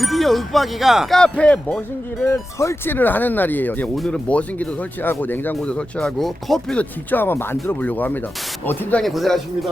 드디어 윽박이가 카페 머신기를 설치를 하는 날이에요. 이제 오늘은 머신기도 설치하고 냉장고도 설치하고 커피도 직접 한번 만들어 보려고 합니다. 어 팀장님 고생하십니다.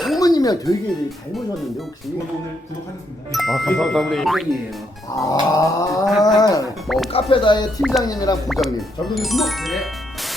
상무님이랑 되게 닮으셨는데 혹시? 오늘 구독하겠습니다. 아 감사합니다 우리. 선생님이에요. 아, 어, 카페다의 팀장님이랑 부장님. 장님 수고.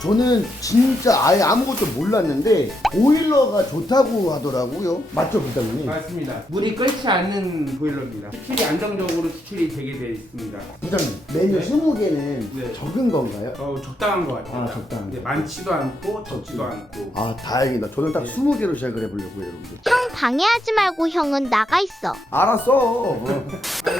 저는 진짜 아예 아무것도 몰랐는데 보일러가 좋다고 하더라고요. 맞죠, 부장님? 맞습니다. 물이 끓지 않는 보일러입니다. 수출이 안정적으로 수출이 되게 되어 있습니다. 부장님, 메뉴 네. 20개는 네. 적은 건가요? 어, 적당한 것 같아요. 아, 적당한 네, 거. 많지도 않고 적지도 않고. 아, 다행이다. 저는 딱 20개로 시작을 해보려고 요, 여러분들. 형 방해하지 말고 형은 나가 있어. 알았어. 어. 아,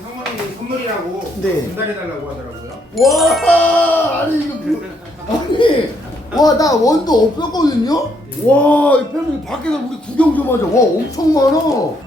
사모님이 선물이라고 네. 전달해달라고 하더라고요. 와, 아니 이거 뭐- 아니, 와 나 원도 없었거든요. 와, 이 팬분이 밖에서 우리 구경 좀 하자. 와, 엄청 많아.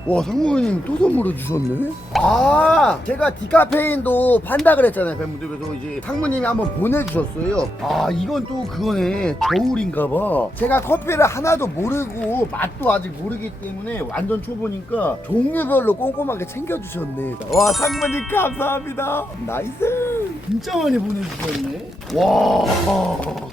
와, 상무님 또 선물을 주셨네. 아, 제가 디카페인도 판다 그랬잖아요, 팬분들. 그래서 이제 상무님이 한번 보내주셨어요. 아, 이건 또 그거네. 저울인가봐. 제가 커피를 하나도 모르고 맛도 아직 모르기 때문에 완전 초보니까 종류별로 꼼꼼하게 챙겨주셨네. 와, 상무님 감사합니다. 나이스. 진짜 많이 보내주셨네. 와.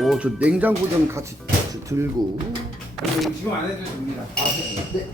오, 저 냉장고 좀 같이, 같이 들고. 지금 안 해도 됩니다.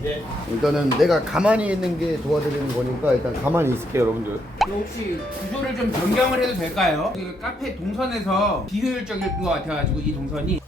네. 일단은 내가 가만히 있는 게 도와드리는 거니까 일단 가만히 있을게요, 여러분들. 이거 혹시 구조를 좀 변경을 해도 될까요? 그 카페 동선에서 비효율적일 것 같아가지고 이 동선이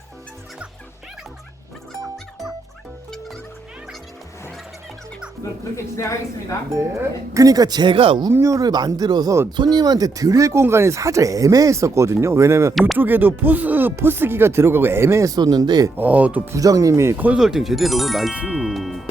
그럼 그렇게 진행하겠습니다. 네. 그러니까 제가 음료를 만들어서 손님한테 드릴 공간이 살짝 애매했었거든요. 왜냐면 이쪽에도 포스 포스기가 들어가고 애매했었는데 어 또 부장님이 컨설팅 제대로 나이스.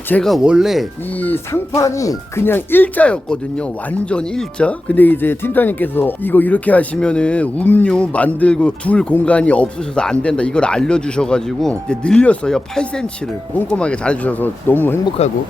제가 원래 이 상판이 그냥 일자였거든요. 완전 일자. 근데 이제 팀장님께서 이거 이렇게 하시면은 음료 만들고 둘 공간이 없으셔서 안 된다. 이걸 알려주셔가지고 이제 늘렸어요. 8cm를 꼼꼼하게 잘해주셔서 너무 행복하고.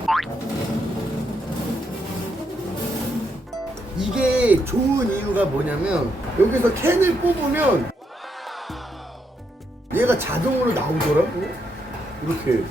좋은 이유가 뭐냐면 여기서 캔을 뽑으면 얘가 자동으로 나오더라고. 이렇게.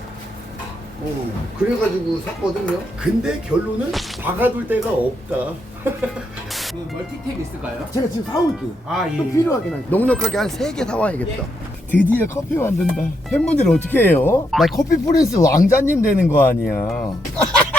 어, 그래가지고 샀거든요. 근데 결론은 박아둘 데가 없다. 그 멀티탭 있을까요? 제가 지금 사올게요. 아 예. 또 필요하긴 하죠. 넉넉하게 한 3개 사와야겠다. 드디어 커피 만든다. 팬분들 어떻게 해요? 나 커피 프린스 왕자님 되는 거 아니야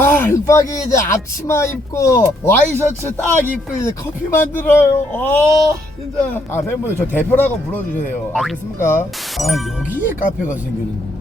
아, 윽박이 이제 앞치마 입고 와이셔츠 딱 입고 이제 커피 만들어요. 어, 진짜. 아, 팬분들 저 대표라고 불러주세요. 아시겠습니까? 아, 여기에 카페가 생기는 건가?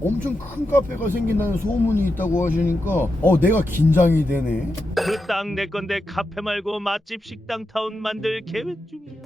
엄청 큰 카페가 생긴다는 소문이 있다고 하시니까 어, 내가 긴장이 되네. 그 땅 내 건데 카페 말고 맛집 식당 타운 만들 계획 중이야.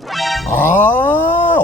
아,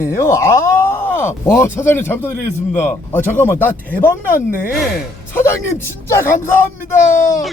예요? 아, 와 사장님 잘 부탁드리겠습니다. 아 잠깐만 나 대박 났네. 사장님 진짜 감사합니다.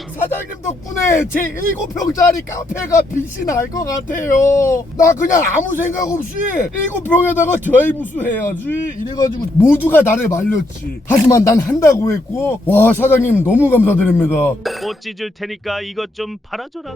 사장님 덕분에 제 7평짜리 카페가 빛이 날 것 같아요. 나 그냥 아무 생각 없이 7평에다가 드라이브스 해야지 이래가지고 모두가 나를 말렸지. 하지만 난 한다고 했고 와 사장님 너무 감사드립니다. 꽃지 줄 테니까 이것 좀 팔아줘라.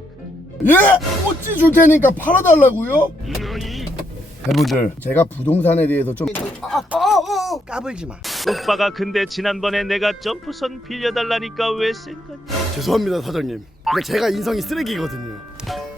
예? 꽃지 줄 테니까 팔아달라고요? 여 러분들. 제가 부동산에 대해서 좀 아, 아, 아, 까불지 마. 오빠가 근데 지난번에 내가 점프선 빌려달라니까 왜센 거냐? 죄송합니다 사장님. 근데 제가 인성이 쓰레기거든요.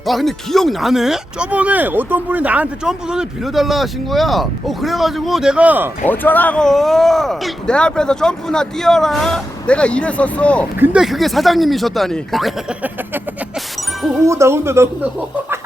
아 근데 기억나네? 저번에 어떤 분이 나한테 점프선을 빌려달라 하신 거야. 어 그래가지고 내가 어쩌라고? 내 앞에서 점프나 뛰어라. 내가 이랬었어. 근데 그게 사장님이셨다니. 오 나온다 나온다. 어,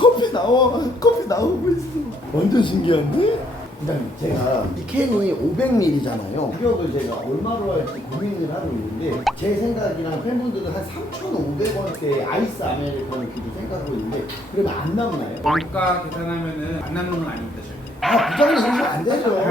커피 나와 커피 나오고 있어 완전 신기한데? 일단 제가 이 캔이 500ml잖아요 가격을 제가 얼마로 할지 고민을 하고 있는데 제 생각이랑 팬분들은 한 3,500원대 아이스 아메리카노 그렇게 생각하고 있는데 그러면 안 남나요? 원가 계산하면은 안 남는 건 아닙니다. 절대. 아 부장님 이러면 안 되죠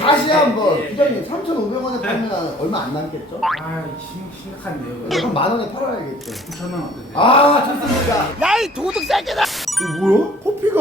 다시 한번 부장님 3,500원에 팔면 얼마 안 남겠죠? 아 심, 심각한데요. 그럼 만 원에 팔아야겠죠 9천 원 어떠세요? 아 좋습니다 야이 도둑 새끼다 이거 뭐야? 커피가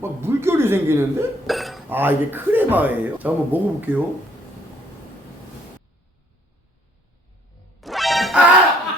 막 물결이 생기는데? 아 이게 크레마예요? 자 한번 먹어볼게요 아!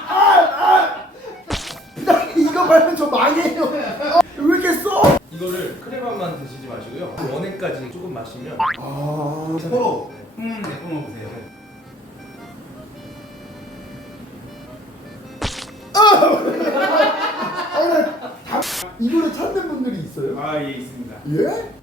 아! 이거 말면 저 망해요 어, 왜 이거를 크레마만 드시지 마시고요. 원액까지 조금 마시면 아 서로 음, 내뿜어 보세요. 아니 나 다- 이거를 찾는 분들이 있어요? 아, 예, 있습니다. 예?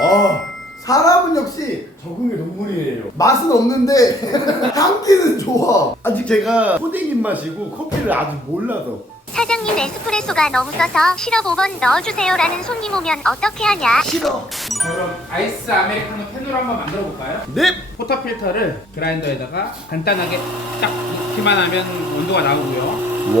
아 사람은 역시 적응의 동물이에요 맛은 없는데 향기는 좋아 아직 제가 초딩 입맛이고 커피를 아직 몰라서 사장님 에스프레소가 너무 써서 시럽 5번 넣어주세요라는 손님 오면 어떻게 하냐? 싫어 그럼 아이스 아메리카노 캔으로 한번 만들어 볼까요? 네 포터 필터를 그라인더에다가 간단하게 딱 넣기만 하면 온도가 나오고요.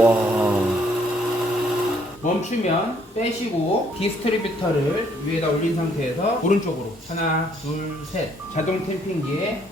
와 멈추면 빼시고 디스트리뷰터를 위에다 올린 상태에서 오른쪽으로 하나, 둘, 셋 자동 템핑기에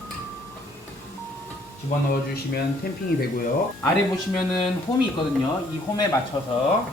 집어넣어 주시면 템핑이 되고요. 아래 보시면은 홈이 있거든요. 이 홈에 맞춰서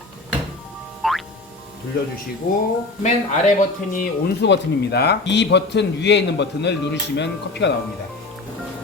돌려주시고 맨 아래 버튼이 온수 버튼입니다. 이 버튼 위에 있는 버튼을 누르시면 커피가 나옵니다.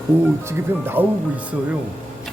오 지금 그냥 나오고 있어요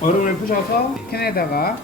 얼음을 푸셔서 캔에다가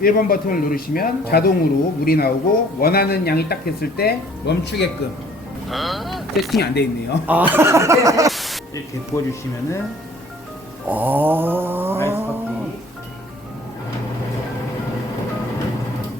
1번 버튼을 누르시면 자동으로 물이 나오고 원하는 양이 딱 됐을 때 멈추게끔 세팅이 안 돼 있네요. 아, 이렇게 부어주시면은 아. 아이스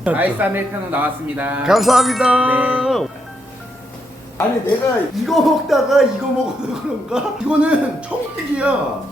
커피. 아이스 아메리카노 나왔습니다. 감사합니다. 아니 내가 이거 먹다가 이거 먹어서 그런가? 이거는 청국이야.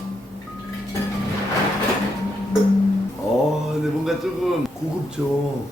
어, 근데 뭔가 조금 고급져.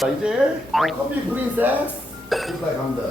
자 이제 아, 커피 프린세스 이빨 간다.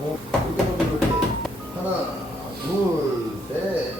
어, 이거 둘, 셋.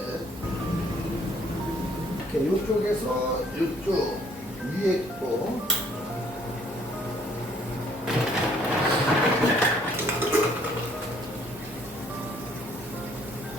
이렇게 이쪽에서 이쪽 위에 거.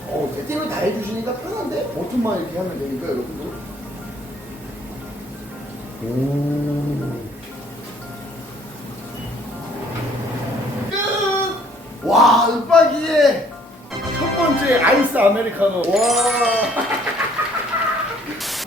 어, 세팅을 다 해주시니까 편한데? 버튼만 이렇게 하면 되니까, 여러분들. 오. 끝! 와, 윽박이의 첫 번째 아이스 아메리카노. 와.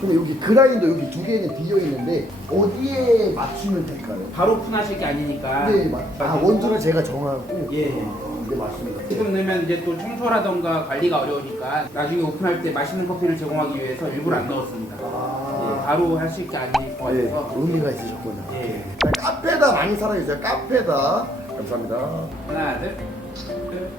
근데 여기 그라인더 여기 두 개는 비어 있는데 어디에 맞추면 될까요? 바로 오픈하실 게 아니니까. 네, 맞. 아 원두를 제가 정하고. 예. 아, 네 맞습니다. 지금 넣으면 이제 또 청소라던가 관리가 어려우니까 나중에 오픈할 때 맛있는 커피를 제공하기 위해서 일부러 안 넣었습니다. 예, 아, 바로 하실 게 아닐 것 예. 의미가 있으셨구나. 예. 자, 카페다 많이 사랑해주세요. 카페다. 감사합니다. 하나, 둘, 둘.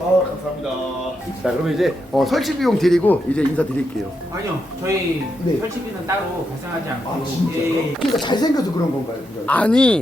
아 감사합니다. 자 그러면 이제 어, 설치 비용 드리고 이제 인사 드릴게요. 아니요, 저희 네. 설치비는 따로 발생하지 않고. 아 진짜요? 예. 그러니까 잘생겨서 그런 건가요? 아니.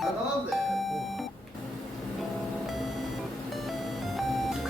간단한데.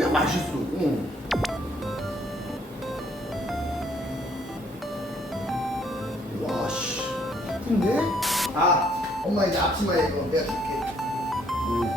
그냥 맛있어. 응. 와, 씨. 근데? 아, 엄마 이제 앞치마 이거 내가 줄게. 음.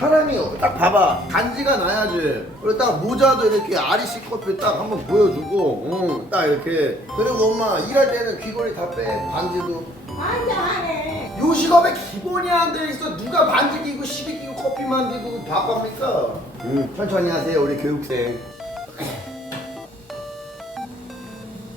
사람이 딱 봐봐. 간지가 나야지. 그리고 딱 모자도 이렇게 아리씨 커피 딱 한번 보여주고, 응, 딱 이렇게. 그리고 엄마 일할 때는 귀걸이 다 빼. 반지도. 안녕하네. 요 직업에 기본이 안 돼 있어. 누가 반지 끼고 시계 끼고 커피 만들고 밥합니까? 응, 천천히 하세요, 우리 교육생.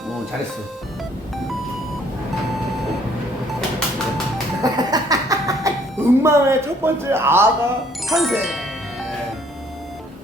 어, 잘했어. 응망의 첫 번째 아가 탄생.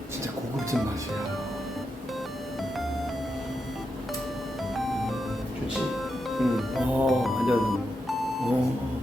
진짜 고급진 맛이야. 좋지? 응. 어, 완전. 어.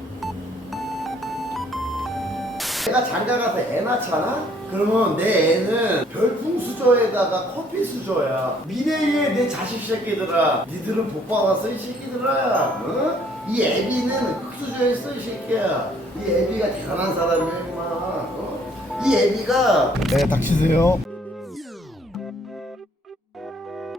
내가 장가 가서 애 낳잖아? 그러면 내 애는 별풍 수저에다가 커피 수저야. 미래의 내 자식 새끼들아. 니들은 복 받았어, 이 새끼들아. 응? 이 애비는 흙수저에 있어, 이 새끼야. 이 애비가 대단한 사람이야, 임마. 어? 이 애비가. 네, 닥치세요.